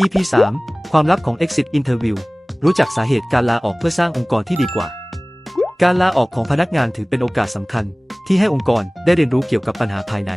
EP 3 ความลับของ Exit Interview รู้จักสาเหตุการลาออกเพื่อสร้างองค์กรที่ดีกว่า การลาออกของพนักงานถือเป็นโอกาสสำคัญ ที่ให้องค์กรได้เรียนรู้เกี่ยวกับปัญหาภายใน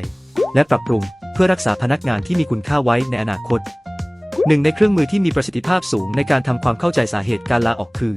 และปรับปรุงเพื่อรักษาพนักงานที่มีคุณค่าไว้ในอนาคต หนึ่งในเครื่องมือที่มีประสิทธิภาพสูงในการทำความเข้าใจสาเหตุการลาออกคือ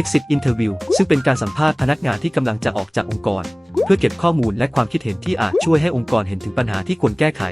Exit Interview ซึ่งเป็นการสัมภาษณ์พนักงานที่กำลังจะออกจากองค์กร เพื่อเก็บข้อมูลและความคิดเห็นที่อาจช่วยให้องค์กรเห็นถึงปัญหาที่ควรแก้ไข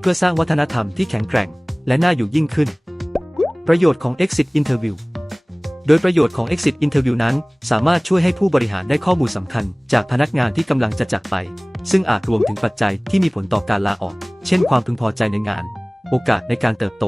เพื่อสร้างวัฒนธรรมที่แข็งแกร่ง และน่าอยู่ยิ่งขึ้น ประโยชน์ของ Exit Interview โดยประโยชน์ของ Exit Interview นั้น สามารถช่วยให้ผู้บริหารได้ข้อมูลสำคัญ จากพนักงานที่กำลังจะจากไป ซึ่งอาจรวมถึงปัจจัยที่มีผลต่อการลาออก เช่นความพึงพอใจในงาน โอกาสในการเติบโต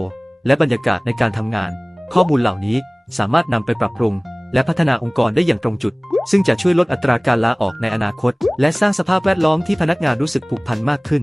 และบรรยากาศในการทำงาน ข้อมูลเหล่านี้สามารถนำไปปรับปรุง และพัฒนาองค์กรได้อย่างตรงจุด ซึ่งจะช่วยลดอัตราการลาออกในอนาคต และสร้างสภาพแวดล้อมที่พนักงานรู้สึกผูกพันมากขึ้น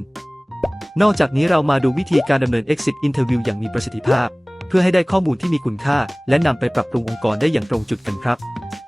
นอกจากนี้เรามาดูวิธีการดำเนิน Exit Interview อย่างมีประสิทธิภาพ เพื่อให้ได้ข้อมูลที่มีคุณค่า และนำไปปรับปรุงองค์กรได้อย่างตรงจุดกันครับ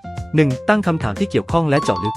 1. ตั้งคำถามที่เกี่ยวข้องและเจาะลึก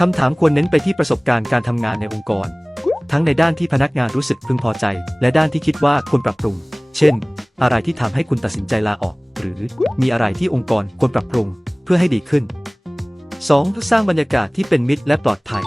คำถามควรเน้นไปที่ประสบการณ์การทำงานในองค์กร ทั้งในด้านที่พนักงานรู้สึกพึงพอใจ และด้านที่คิดว่าควรปรับปรุง เช่น อะไรที่ทำให้คุณตัดสินใจลาออก หรือมีอะไรที่องค์กรควรปรับปรุง เพื่อให้ดีขึ้น 2. สร้างบรรยากาศที่เป็นมิตรและปลอดภัย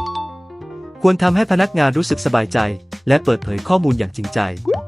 ควรทำให้พนักงานรู้สึกสบายใจ และเปิดเผยข้อมูลอย่างจริงใจ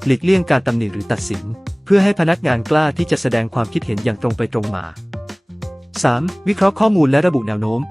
หลีกเลี่ยงการตำหนิหรือตัดสิน เพื่อให้พนักงานกล้าที่จะแสดงความคิดเห็นอย่างตรงไปตรงมา 3. วิเคราะห์ข้อมูลและระบุแนวโน้ม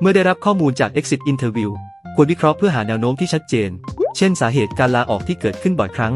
เมื่อได้รับข้อมูลจาก Exit Interview ควรวิเคราะห์เพื่อหาแนวโน้มที่ชัดเจน เช่น สาเหตุการลาออกที่เกิดขึ้นบ่อยครั้ง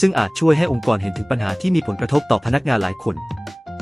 ซึ่งอาจช่วยให้องค์กรเห็นถึงปัญหาที่มีผลกระทบต่อพนักงานหลายคน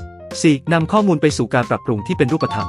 4. นำข้อมูลไปสู่การปรับปรุงที่เป็นรูปธรรม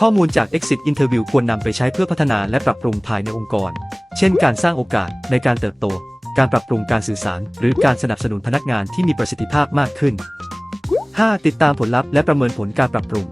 ข้อมูลจาก Exit Interview ควรนำไปใช้เพื่อพัฒนาและปรับปรุงภายในองค์กร เช่นการสร้างโอกาสในการเติบโต การปรับปรุงการสื่อสาร หรือการสนับสนุนพนักงานที่มีประสิทธิภาพมากขึ้น 5. ติดตามผลลัพธ์และประเมินผลการปรับปรุง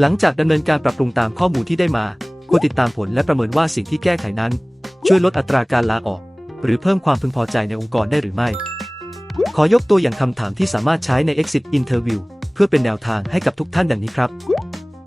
หลังจากดำเนินการปรับปรุงตามข้อมูลที่ได้มา ควรติดตามผลและประเมินว่าสิ่งที่แก้ไขนั้น ช่วยลดอัตราการลาออก หรือเพิ่มความพึงพอใจในองค์กรได้หรือไม่ ขอยกตัวอย่างคำถามที่สามารถใช้ใน Exit Interview เพื่อเป็นแนวทางให้กับทุกท่านดังนี้ครับ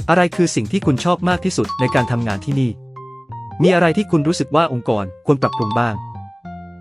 อะไรคือสิ่งที่คุณชอบมากที่สุดในการทำงานที่นี่ มีอะไรที่คุณรู้สึกว่าองค์กรควรปรับปรุงบ้าง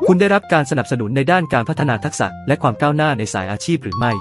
คุณได้รับการสนับสนุนในด้านการพัฒนาทักษะและความก้าวหน้าในสายอาชีพหรือไม่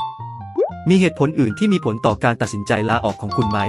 มีเหตุผลอื่นที่มีผลต่อการตัดสินใจลาออกของคุณไหม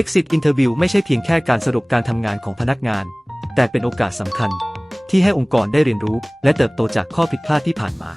Exit Interview ไม่ใช่เพียงแค่การสรุปการทำงานของพนักงาน แต่เป็นโอกาสสำคัญ ที่ให้องค์กรได้เรียนรู้ และเติบโตจากข้อผิดพลาดที่ผ่านมา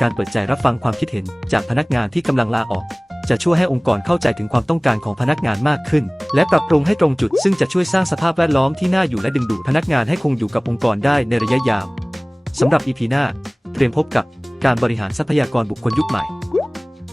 การเปิดใจรับฟังความคิดเห็นจากพนักงานที่กำลังลาออก จะช่วยให้องค์กรเข้าใจถึงความต้องการของพนักงานมากขึ้น และปรับปรุงให้ตรงจุดซึ่งจะช่วยสร้างสภาพแวดล้อมที่น่าอยู่และดึงดูดพนักงานให้คงอยู่กับองค์กรได้ในระยะยาวสำหรับ EP หน้าเตรียมพบกับการบริหารทรัพยากรบุคคลยุคใหม่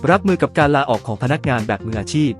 รับมือกับการลาออกของพนักงานแบบมืออาชีพ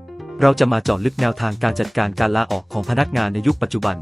เราจะมาเจาะลึกแนวทางการจัดการการลาออกของพนักงานในยุคปัจจุบัน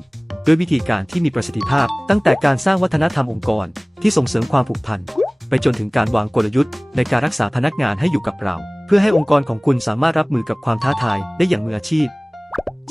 ด้วยวิธีการที่มีประสิทธิภาพ ตั้งแต่การสร้างวัฒนธรรมองค์กรที่ส่งเสริมความผูกพันไปจนถึงการวางกลยุทธ์ในการรักษาพนักงานให้อยู่กับเรา พื่อให้องค์กรของคุณสามารถรับมือกับความท้าทายได้อย่างมืออาชีพ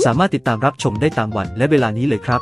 สามารถติดตามรับชมได้ตามวันและเวลานี้เลยครับ